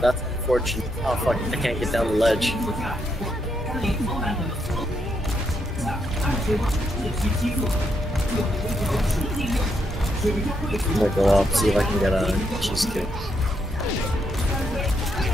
That's unfortunate. Oh fuck, I can't get down the ledge. I'm gonna go up, see if I can get a cheese cheesecake.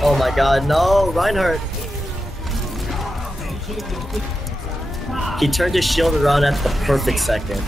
Oh my god, no! Reinhardt! He turned his shield around at the perfect second.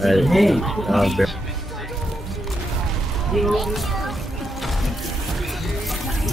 Alright. Oh, bear.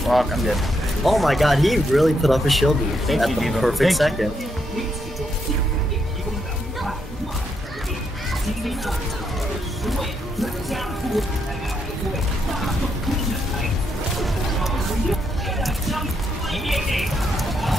Fuck, I'm dead. Oh my god, he really put up a shield Thank at you, the D.Va. perfect Thank you. second.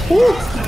Woo!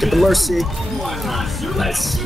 Get the mercy. Nice.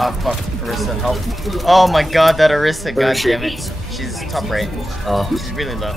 Oh fuck, Arissa, help. Oh my god, that Arissa, Where god she? damn it. She's top right. Oh. She's really low.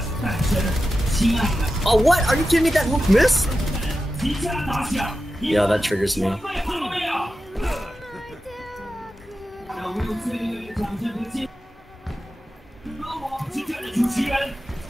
Oh, what? Are you kidding me? That hook miss? Yeah, that triggers me.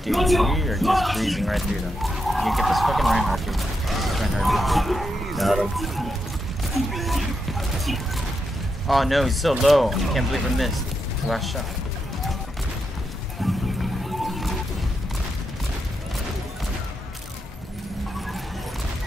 Dude, we are just breezing right through them. You get this fucking Reinhardt, dude. Reinhardt. Got him. Oh no, he's so low. I can't believe I missed. Last shot.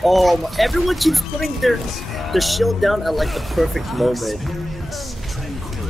Oh, my- everyone keeps putting their the shield down at like the perfect moment.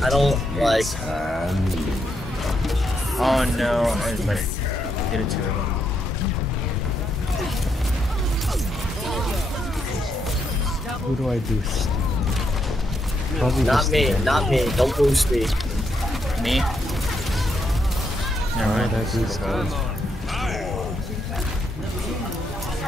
I don't like. Oh no, I was like, did it to him. Who do I boost? Probably Not just me, not me. Don't boost me. Me? Never Alright, mind. I boost guys.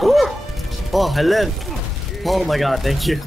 Ooh! Oh, I live. Oh my god, thank you.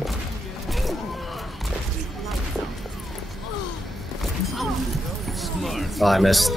Oh, I missed.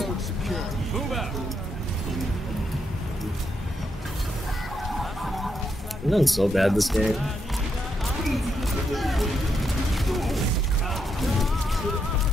I'm doing so bad this game.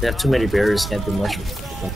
They have too many barriers, can't do much with them.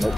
Nope.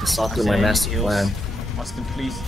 I saw through my master heals. plan. Austin, please.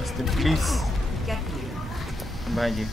Austin, please. I'm behind you.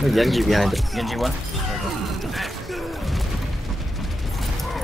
There's Genji behind it. Genji one.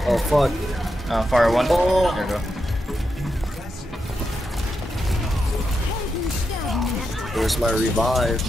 Oh fuck. Uh, fire one. Oh. There we go. Where's my revive?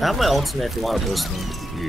I have my ultimate if you want to boost me.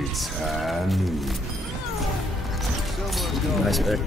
It's Anu. Nice pick.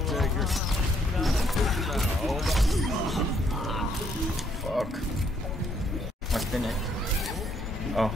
Oh.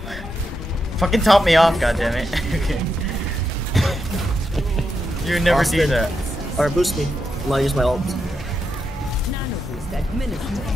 Fucking top me off, goddammit. okay. You never do Austin. that. Alright, boost me. Gonna use my ult. Nano boost administered.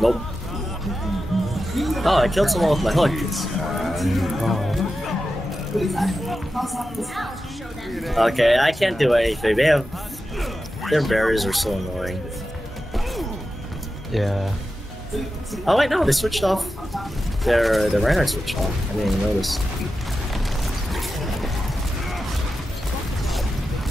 Nope. Oh, I killed someone with my hook. Okay, I can't do anything. They have their barriers are so annoying. Yeah. Oh wait, no, they switched off. Their their Reinhardt switched off. I didn't even notice.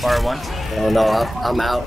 Fire one. Oh no, I'm, I'm out.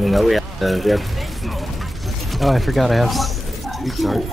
You know we have to. We have Oh, I forgot I have sweet chart.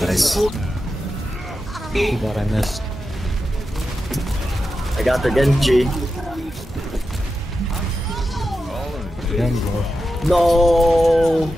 nice. Too bad I missed. I got the Genji. Again, bro. No.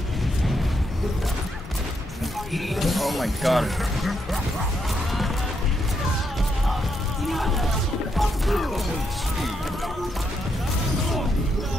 Oh my god.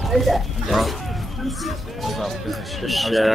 What's up, position? Just, I was uh,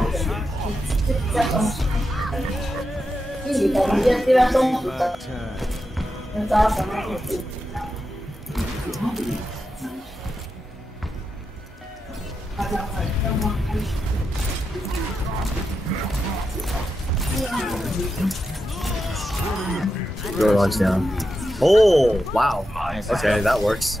greedy. Go launch down. Oh wow. Okay, that works.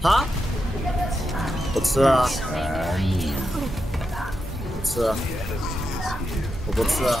Huh? What's uh? What's uh? What's uh?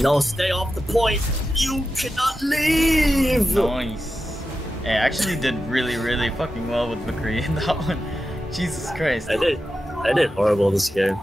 No, stay off the point. You cannot leave. Nice. Hey, I actually did really, really fucking well with McCree in that one. Jesus Christ. I did. I did horrible this game.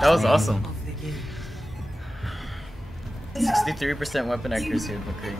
That was awesome. 63% weapon accuracy with McCree.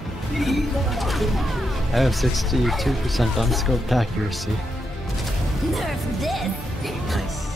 I have 62% unscoped accuracy. Nerf this. Nice.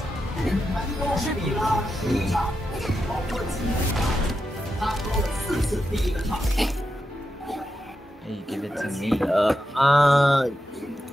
Hey, give it to me. Uh, uh,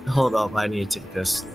hold up. I need to take this.